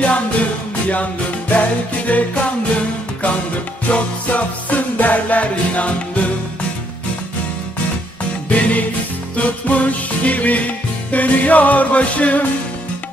Yandım yandım belki de kandım. Kandım Çok safsın derler inandım. Beni tutmuş gibi dönüyor başım.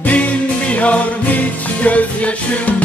Bilmiyor hiç gözyaşım.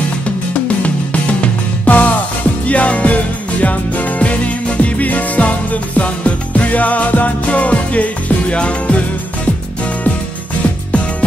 Ah yandım yandım benim gibi sandım sandım. Rüyadan çok geç uyandım.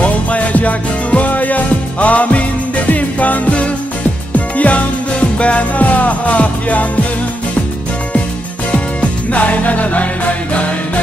Olmayacak duaya amin Sevdim kandım Yandım ben ah ah yandım. Nay nay nay nay nay nay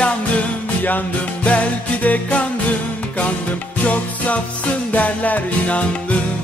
yandım yandım belki de kandım kandım. Çok safsın derler inandım.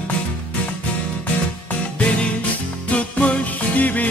Deniz tutmuş gibi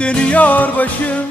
dönüyor başım.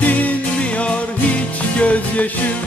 Dinmiyor hiç gözyaşım.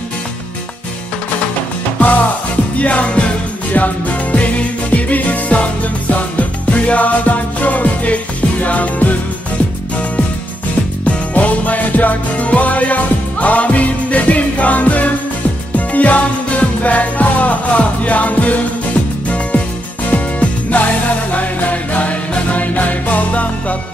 Ah yandım yandım. Benim gibi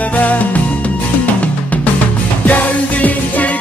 sever. Gel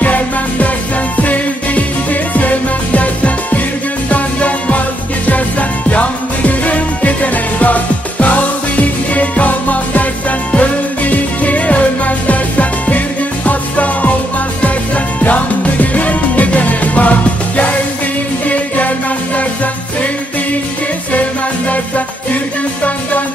gelmem dersen Sev deyince sevmem dersen Bir gün benden vazgeçersen Yandı gülüm keten eyvah Kal deyince kalmam dersen Öl deyince ölmem dersen Bir gün asla olmaz dersen Yandı gülüm keten eyvah Gel deyince gelmem dersen Sev deyince sevmem dersen Bir gün benden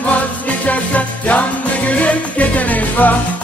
vazgeçersen river